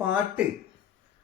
പാട്ട്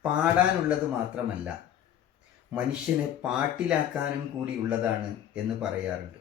പാടാനുള്ളത് മാത്രമല്ല മനുഷ്യനെ പാട്ടിലാക്കാനും കൂടി ഉള്ളതാണ് എന്ന് പറയാറുണ്ട്.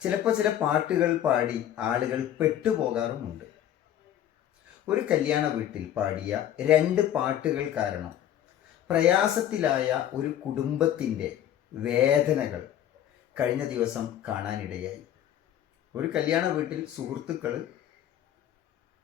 ചിലപ്പോൾ ചില പാട്ടുകൾ പാടി ആളുകൾ പെട്ടുപോകാറുമുണ്ട്. ഒരു കല്യാണ വീട്ടിൽ പാടിയ രണ്ട് പാട്ടുകൾ കാരണം പ്രയാസത്തിലായ ഒരു കുടുംബത്തിന്റെ വേദനകൾ കഴിഞ്ഞ ദിവസം കാണാനിടയായി. ഒരു കല്യാണ വീട്ടിൽ സുഹൃത്തുക്കൾ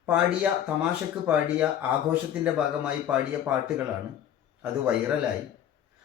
പാടിയ തമാശക്ക് പാടിയ ആഘോഷത്തിന്റെ ഭാഗമായി പാടിയ പാട്ടുകളാണ്. അത് വൈറലായി.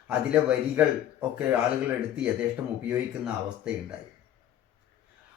അതിലെ വരികൾ ഒക്കെ ആളുകൾ എടുത്ത് യഥേഷ്ടം ഉപയോഗിക്കുന്ന അവസ്ഥയുണ്ടായി.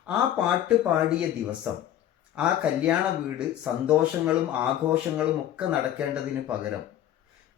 ആ പാട്ട് പാടിയ ദിവസം ആ കല്യാണ വീട് സന്തോഷങ്ങളും ആഘോഷങ്ങളും ഒക്കെ നടക്കേണ്ടതിന് പകരം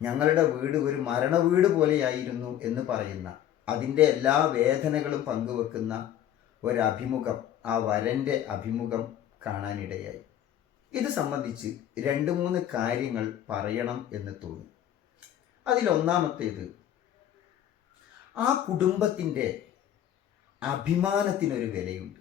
ഞങ്ങളുടെ വീട് ഒരു മരണ വീട് പോലെയായിരുന്നു എന്ന് പറയുന്ന അതിന്റെ എല്ലാ വേദനകളും പങ്കുവെക്കുന്ന ഒരഭിമുഖം ആ വരന്റെ അഭിമുഖം കാണാനിടയായി. ഇത് സംബന്ധിച്ച് രണ്ട് മൂന്ന് കാര്യങ്ങൾ പറയണം എന്ന് തോന്നി. അതിലൊന്നാമത്തേത് ആ കുടുംബത്തിന്റെ അഭിമാനത്തിനൊരു വിലയുണ്ട്.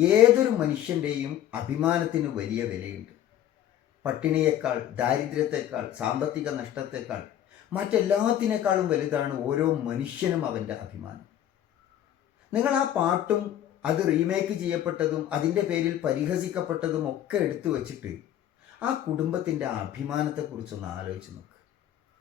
ഏതൊരു മനുഷ്യന്റെയും അഭിമാനത്തിന് വലിയ വിലയുണ്ട്. പട്ടിണിയേക്കാൾ ദാരിദ്ര്യത്തെക്കാൾ സാമ്പത്തിക നഷ്ടത്തെക്കാൾ മറ്റെല്ലാത്തിനേക്കാളും വലുതാണ് ഓരോ മനുഷ്യനും അവന്റെ അഭിമാനം. നിങ്ങൾ ആ പാട്ടും അത് റീമേക്ക് ചെയ്യപ്പെട്ടതും അതിന്റെ പേരിൽ പരിഹസിക്കപ്പെട്ടതും ഒക്കെ എടുത്തു വച്ചിട്ട് ആ കുടുംബത്തിന്റെ അഭിമാനത്തെക്കുറിച്ചൊന്ന് ആലോചിച്ച് നോക്ക്.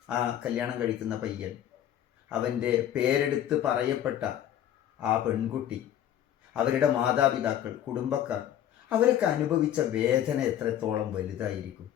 ആ കല്യാണം കഴിക്കുന്ന പയ്യൻ അവന്റെ പേരെടുത്ത് പറയപ്പെട്ട ആ പെൺകുട്ടി അവരുടെ മാതാപിതാക്കൾ കുടുംബക്കാർ അവരൊക്കെ അനുഭവിച്ച വേദന എത്രത്തോളം വലുതായിരിക്കും.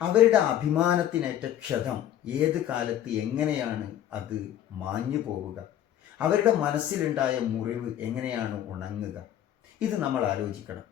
അവരുടെ അഭിമാനത്തിനേറ്റ ക്ഷതം ഏത് കാലത്ത് എങ്ങനെയാണ് അത് മാഞ്ഞു പോവുക അവരുടെ മനസ്സിലുണ്ടായ മുറിവ് എങ്ങനെയാണ് ഉണങ്ങുക? ഇത് നമ്മൾ ആലോചിക്കണം.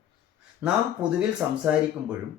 നാം പൊതുവിൽ സംസാരിക്കുമ്പോഴും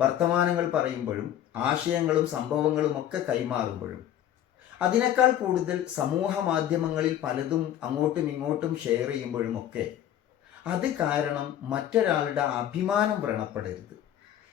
വർത്തമാനങ്ങൾ പറയുമ്പോഴും ആശയങ്ങളും സംഭവങ്ങളും ഒക്കെ കൈമാറുമ്പോഴും അതിനേക്കാൾ കൂടുതൽ സമൂഹ മാധ്യമങ്ങളിൽ പലതും അങ്ങോട്ടും ഇങ്ങോട്ടും ഷെയർ ചെയ്യുമ്പോഴുമൊക്കെ അത് കാരണം മറ്റൊരാളുടെ അഭിമാനം വ്രണപ്പെടരുത്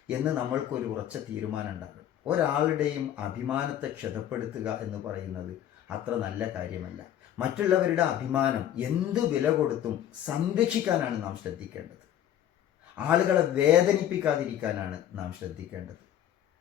എന്ന് നമ്മൾക്കൊരു ഉറച്ച തീരുമാനം ഉണ്ടാകും ഒരാളുടെയും അഭിമാനത്തെ ക്ഷതപ്പെടുത്തുക എന്ന് പറയുന്നത് അത്ര നല്ല കാര്യമല്ല. മറ്റുള്ളവരുടെ അഭിമാനം എന്ത് വില കൊടുത്തും സംരക്ഷിക്കാനാണ് നാം ശ്രദ്ധിക്കേണ്ടത്. ആളുകളെ വേദനിപ്പിക്കാതിരിക്കാനാണ് നാം ശ്രദ്ധിക്കേണ്ടത്.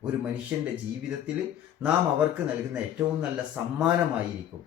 ഒരു മനുഷ്യന്റെ ജീവിതത്തിൽ നാം അവർക്ക് നൽകുന്ന ഏറ്റവും നല്ല സമ്മാനമായിരിക്കും.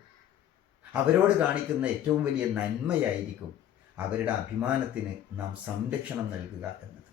അവരോട് കാണിക്കുന്ന ഏറ്റവും വലിയ നന്മയായിരിക്കും അവരുടെ അഭിമാനത്തിന് നാം സംരക്ഷണം നൽകുക എന്നത്.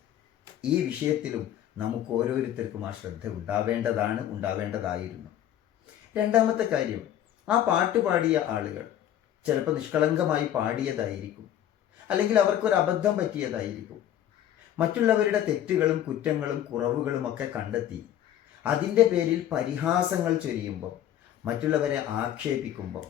ഈ വിഷയത്തിലും നമുക്ക് ഓരോരുത്തർക്കും ആ ശ്രദ്ധ ഉണ്ടാവേണ്ടതാണ് ഉണ്ടാവേണ്ടതായിരുന്നു. രണ്ടാമത്തെ കാര്യം ആ പാട്ട് പാടിയ ആളുകൾ ചിലപ്പോൾ നിഷ്കളങ്കമായി പാടിയതായിരിക്കും. അല്ലെങ്കിൽ അവർക്കൊരു അബദ്ധം പറ്റിയതായിരിക്കും. മറ്റുള്ളവരുടെ തെറ്റുകളും കുറ്റങ്ങളും കുറവുകളും ഒക്കെ കണ്ടെത്തി അതിന്റെ പേരിൽ പരിഹാസങ്ങൾ ചൊരിയുമ്പോൾ മറ്റുള്ളവരെ ആക്ഷേപിക്കുമ്പോൾ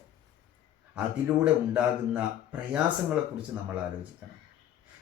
അതിലൂടെ ഉണ്ടാകുന്ന പ്രയാസങ്ങളെക്കുറിച്ച് നമ്മൾ ആലോചിക്കണം.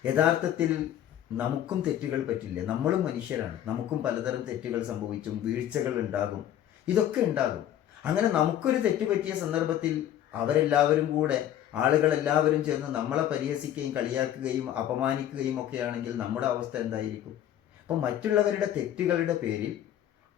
യഥാർത്ഥത്തിൽ നമുക്കും തെറ്റുകൾ പറ്റില്ല? നമ്മളും മനുഷ്യരാണ്. നമുക്കും പലതരം തെറ്റുകൾ സംഭവിച്ചും വീഴ്ചകൾ ഉണ്ടാകും. ഇതൊക്കെ ഉണ്ടാകും. അങ്ങനെ നമുക്കൊരു തെറ്റ് പറ്റിയ സന്ദർഭത്തിൽ അവരെല്ലാവരും കൂടെ ആളുകളെല്ലാവരും ചേർന്ന് നമ്മളെ പരിഹസിക്കുകയും കളിയാക്കുകയും അപമാനിക്കുകയും ഒക്കെയാണെങ്കിൽ നമ്മുടെ അവസ്ഥ എന്തായിരിക്കും? അപ്പം മറ്റുള്ളവരുടെ തെറ്റുകളുടെ പേരിൽ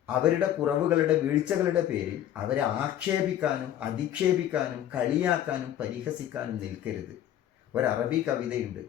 അവരുടെ കുറവുകളുടെ വീഴ്ചകളുടെ പേരിൽ അവരെ ആക്ഷേപിക്കാനും അധിക്ഷേപിക്കാനും കളിയാക്കാനും പരിഹസിക്കാനും നിൽക്കരുത്. ഒരു അറബി കവിതയുണ്ട്.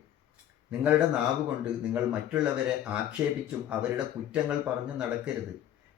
നിങ്ങളുടെ നാവ് കൊണ്ട് നിങ്ങൾ മറ്റുള്ളവരെ ആക്ഷേപിച്ചും അവരുടെ കുറ്റങ്ങൾ പറഞ്ഞു നടക്കരുത്.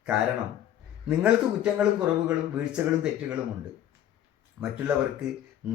കാരണം നിങ്ങൾക്ക് കുറ്റങ്ങളും കുറവുകളും വീഴ്ചകളും തെറ്റുകളും ഉണ്ട്. മറ്റുള്ളവർക്ക്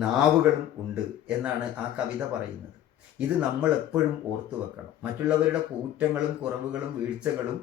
നാവുകളും ഉണ്ട് എന്നാണ് ആ കവിത പറയുന്നത്. ഇത് നമ്മൾ എപ്പോഴും ഓർത്തു വെക്കണം. മറ്റുള്ളവരുടെ കൂറ്റങ്ങളും കുറവുകളും വീഴ്ചകളും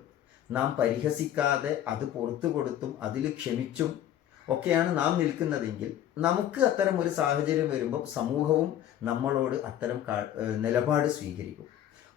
നാം പരിഹസിക്കാതെ അത് പുറത്തു കൊടുത്തും അതിൽ ക്ഷമിച്ചും ഒക്കെയാണ് നാം നിൽക്കുന്നതെങ്കിൽ നമുക്ക് അത്തരം ഒരു സാഹചര്യം വരുമ്പോൾ സമൂഹവും നമ്മളോട് അത്തരം നിലപാട് സ്വീകരിക്കും.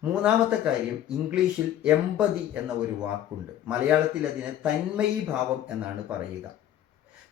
മൂന്നാമത്തെ കാര്യം ഇംഗ്ലീഷിൽ എമ്പതി എന്ന ഒരു വാക്കുണ്ട്. മലയാളത്തിൽ അതിനെ തന്മയി ഭാവം എന്നാണ് പറയുക.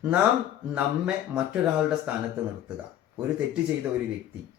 നാം നമ്മെ മറ്റൊരാളുടെ സ്ഥാനത്ത് നിർത്തുക. ഒരു തെറ്റ് ചെയ്ത ഒരു വ്യക്തി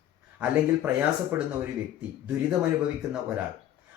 അല്ലെങ്കിൽ പ്രയാസപ്പെടുന്ന ഒരു വ്യക്തി ദുരിതമനുഭവിക്കുന്ന ഒരാൾ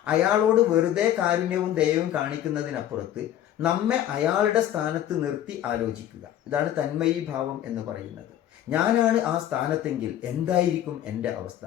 അയാളോട് വെറുതെ കാരുണ്യവും ദയവും കാണിക്കുന്നതിനപ്പുറത്ത് നമ്മെ അയാളുടെ സ്ഥാനത്ത് നിർത്തി ആലോചിക്കുക. ഇതാണ് തന്മയി ഭാവം എന്ന് പറയുന്നത്. ഞാനാണ് ആ സ്ഥാനത്തെങ്കിൽ എന്തായിരിക്കും എന്റെ അവസ്ഥ?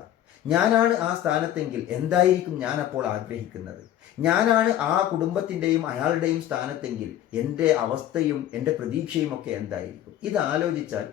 ഞാനാണ് ആ സ്ഥാനത്തെങ്കിൽ എന്തായിരിക്കും ഞാൻ അപ്പോൾ ആഗ്രഹിക്കുന്നത്? ഞാനാണ് ആ കുടുംബത്തിന്റെയും അയാളുടെയും സ്ഥാനത്തെങ്കിൽ എന്റെ അവസ്ഥയും എന്റെ പ്രതീക്ഷയും ഒക്കെ എന്തായിരിക്കും? ഇത് ആലോചിച്ചാൽ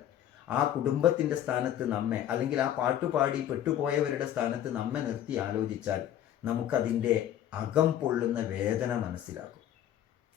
ആ കുടുംബത്തിന്റെ സ്ഥാനത്ത് നമ്മെ അല്ലെങ്കിൽ ആ പാട്ടുപാടി പെട്ടുപോയവരുടെ സ്ഥാനത്ത് നമ്മെ നിർത്തി ആലോചിച്ചാൽ നമുക്കതിന്റെ അകം പൊള്ളുന്ന വേദന മനസ്സിലാകും.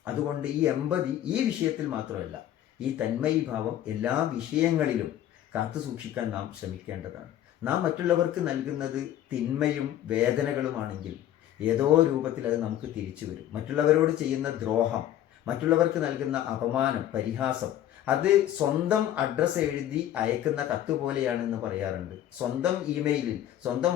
അതുകൊണ്ട് ഈ എമ്പതി ഈ വിഷയത്തിൽ മാത്രമല്ല ഈ തന്മയി ഭാവം എല്ലാ വിഷയങ്ങളിലും കാത്തു സൂക്ഷിക്കാൻ നാം ശ്രമിക്കേണ്ടതാണ്. നാം മറ്റുള്ളവർക്ക് നൽകുന്നത് തിന്മയും വേദനകളുമാണെങ്കിൽ ഏതോ രൂപത്തിൽ അത് നമുക്ക് തിരിച്ചു വരും. മറ്റുള്ളവരോട് ചെയ്യുന്ന ദ്രോഹം മറ്റുള്ളവർക്ക് നൽകുന്ന അപമാനം പരിഹാസം അത് സ്വന്തം അഡ്രസ്സ് എഴുതി അയക്കുന്ന കത്ത് പോലെയാണെന്ന് പറയാറുണ്ട്. സ്വന്തം ഇമെയിലിൽ സ്വന്തം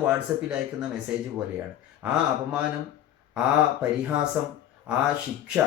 വാട്സപ്പിൽ അയക്കുന്ന മെസ്സേജ് പോലെയാണ്. ആ അപമാനം ആ പരിഹാസം ആ ശിക്ഷ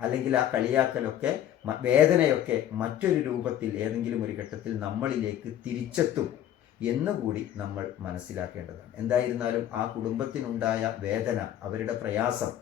അല്ലെങ്കിൽ ആ കളിയാക്കലൊക്കെ വേദനയൊക്കെ മറ്റൊരു രൂപത്തിൽ ഏതെങ്കിലും ഒരു ഘട്ടത്തിൽ നമ്മളിലേക്ക് തിരിച്ചെത്തും. എന്നുകൂടി നമ്മൾ മനസ്സിലാക്കേണ്ടതാണ്. എന്തായിരുന്നാലും ആ കുടുംബത്തിനുണ്ടായ വേദന അവരുടെ പ്രയാസം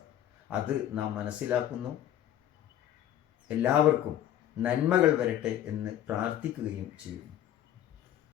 അത് നാം മനസ്സിലാക്കുന്നു. എല്ലാവർക്കും നന്മകൾ വരട്ടെ എന്ന് പ്രാർത്ഥിക്കുകയും ചെയ്യും